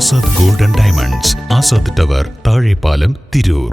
Azad golden diamonds Azad tower Thazhepalam Tirur.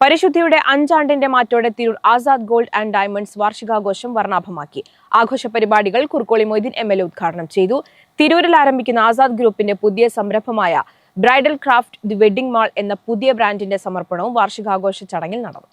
പരിശുദ്ധിയുടെ അഞ്ചാണ്ടിന്റെ മാറ്റോടെ Tirur Azad gold and diamonds വാർഷികാഘോഷം വർണാഭമാക്കി. ആഘോഷ പരിപാടികൾ Kurukkoli Moideen M L A ഉദ്ഘാടനം ചെയ്തു. തിരൂരിൽ ആരംഭിക്കുന്ന ആസാദ് ഗ്രൂപ്പിന്റെ പുതിയ സംരംഭമായ bridal craft the wedding mall എന്ന പുതിയ ബ്രാൻഡിന്റെ സമർപ്പണവും വാർഷികാഘോഷ ചടങ്ങിൽ നടന്നു.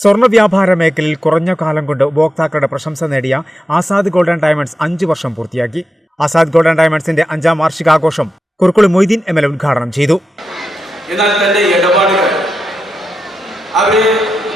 സ്വർണ വ്യാപാര മേഖലയിൽ കുറഞ്ഞ കാലം കൊണ്ട് ഉപഭോക്താക്കളുടെ പ്രശംസ നേടിയ ആസാദ് ഗോൾഡൻ ഡയമണ്ട്സ് അഞ്ചു വർഷം പൂർത്തിയാക്കി. ആസാദ് ഗോൾഡൻ ഡയമണ്ട്സിന്റെ അഞ്ചാം വാർഷികാഘോഷം കുറുക്കുളി മൊയ്തീൻ എം എൽ ഉദ്ഘാടനം ചെയ്തു. എന്നാൽ തന്റെ ഇടപാടുകൾ അവരെ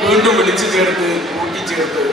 വീണ്ടും വിളിച്ചു ചേർത്ത് കൂട്ടിച്ചേർത്ത്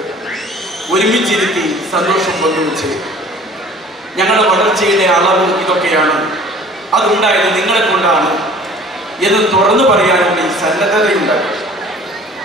ഒരുമിച്ചിരുത്തി സന്തോഷം പങ്കുവച്ച് ഞങ്ങളുടെ വളർച്ചയുടെ അളവ് ഇതൊക്കെയാണ്. അതുണ്ടായത് നിങ്ങളെ കൊണ്ടാണ് എന്ന് തുറന്നു പറയാനുള്ള ഈ സന്നദ്ധതയുണ്ടായി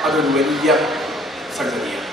അതൊരു വലിയ സംഗതിയാണ്.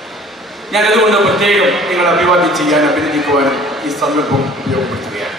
ഞാൻ അതുകൊണ്ട് പ്രത്യേകം നിങ്ങളെ അഭിവാദ്യം ചെയ്യാൻ അഭിനന്ദിക്കുവാനും ഈ സന്ദർഭം ഉപയോഗപ്പെടുത്തുകയാണ്.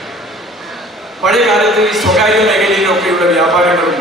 പഴയ കാലത്ത് ഈ സ്വകാര്യ മേഖലയിലൊക്കെയുള്ള വ്യാപാരങ്ങളും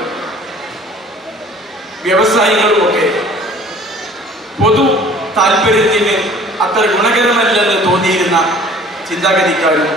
വ്യവസായങ്ങളും ഒക്കെ പൊതു താല്പര്യത്തിന് അത്ര ഗുണകരമല്ലെന്ന് തോന്നിയിരുന്ന ചിന്താഗതിക്കാരും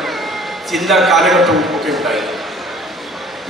ചിന്താ കാലഘട്ടവും ഒക്കെ ഉണ്ടായിരുന്നു.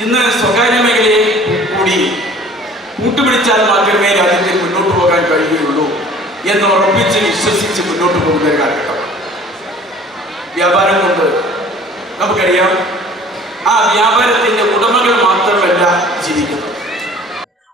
ഇന്ന് സ്വകാര്യ മേഖലയെ കൂടി കൂട്ടുപിടിച്ചാൽ എന്ന് ഉറപ്പിച്ച് വിശ്വസിച്ച് മുന്നോട്ട് പോകുന്ന ഒരു കാലഘട്ടം. വ്യാപാരം കൊണ്ട് നമുക്കറിയാം ആ വ്യാപാരത്തിന്റെ ഉടമകൾ മാത്രമല്ല ജീവിക്കുന്നത്.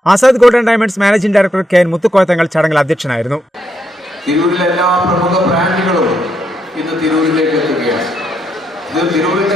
Azad golden diamonds managing director K N മുത്തുക്കോയത്തങ്ങൾ ചടങ്ങിൽ അധ്യക്ഷനായിരുന്നു. തിരൂരിലെ എല്ലാ പ്രമുഖ ബ്രാൻഡുകളും ഇന്ന് തിരൂരിലേക്ക് എത്തുകയാണ്. ഇത് തിരൂരിന്റെ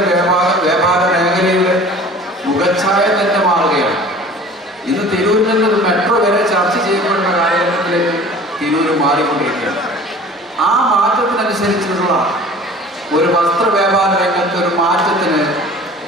ഒരു വസ്ത്ര വ്യാപാര രംഗത്ത് ഒരു മാറ്റത്തിന്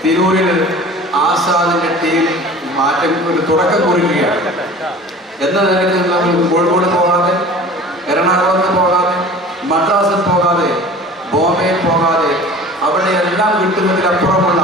തിരൂരിൽ ആസാദിന്റെ ടീം മാറ്റം ഒരു തുടക്കം കുറിക്കുകയാണ്. എന്ന നിലയ്ക്ക് നമ്മൾ കോഴിക്കോട് പോകാതെ എറണാകുളത്ത് പോകാതെ മദ്രാസിൽ പോകാതെ ബോംബെയിൽ പോകാതെ അവിടെ എല്ലാം കിട്ടുന്നതിനപ്പുറമുള്ള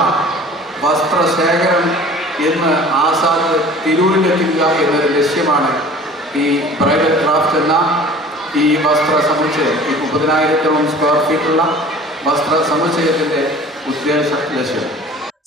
വസ്ത്ര ശേഖരം എന്ന് ആസാദ് തിരൂരിലെത്തിക്കുക എന്നൊരു ലക്ഷ്യമാണ് ഈ പ്രൈവറ്റ് ക്രാഫ്റ്റ് എന്ന ഈ വസ്ത്ര സമുച്ചയം ഈ മുപ്പതിനായിരത്തോളം സ്ക്വയർ ഫീറ്റുള്ള വസ്ത്ര സമുച്ചയത്തിന്റെ ലക്ഷ്യം.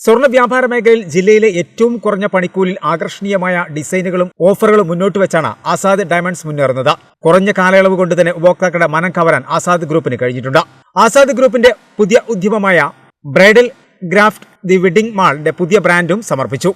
സ്വർണ വ്യാപാര മേഖലയിൽ ജില്ലയിലെ ഏറ്റവും കുറഞ്ഞ പണിക്കൂലിൽ ആകർഷണീയമായ ഡിസൈനുകളും ഓഫറുകളും മുന്നോട്ട് വെച്ചാണ് ആസാദ് ഡയമണ്ട്സ് മുന്നേറുന്നത്. കുറഞ്ഞ കാലയളവ് കൊണ്ട് തന്നെ ഉപഭോക്താക്കളുടെ മനം കവരാൻ ആസാദ് ഗ്രൂപ്പിന് കഴിഞ്ഞിട്ടുണ്ട്. ആസാദ് ഗ്രൂപ്പിന്റെ പുതിയ ഉദ്യമമായ ബ്രൈഡൽ ഗ്രാഫ്റ്റ് ദി വെഡിംഗ് മാളിന്റെ പുതിയ ബ്രാൻഡും സമർപ്പിച്ചു.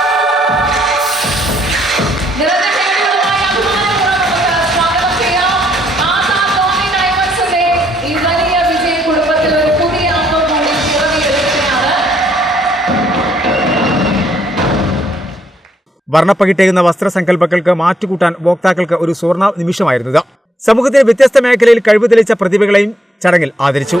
വർണപ്പകിട്ടേകുന്ന വസ്ത്രസങ്കല്പങ്ങൾക്ക് മാറ്റുകൂട്ടാൻ ഉപഭോക്താക്കൾക്ക് ഒരു സുവർണ നിമിഷമായിരുന്നത് സമൂഹത്തിലെ വ്യത്യസ്ത മേഖലയിൽ കഴിവ് തെളിയിച്ച പ്രതിഭകളെയും ചടങ്ങിൽ ആദരിച്ചു.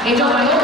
അദ്ദേഹത്തിന്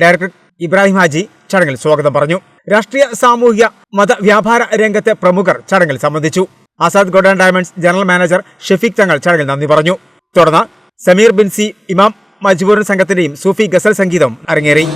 ഡയറക്ടർ ഇബ്രാഹിം ഹാജി ചടങ്ങിൽ സ്വാഗതം പറഞ്ഞു. രാഷ്ട്രീയ സാമൂഹിക മത വ്യാപാര രംഗത്തെ പ്രമുഖർ ചടങ്ങിൽ സംബന്ധിച്ചു. Azad golden diamonds general manager Shefeek Thangal ചടങ്ങിൽ നന്ദി പറഞ്ഞു. തുടർന്ന് സമീർ ബിൻസി ഇമാം മജ്ബൂർ സംഘത്തിന്റെയും സൂഫി ഗസൽ സംഗീതം അരങ്ങേറി.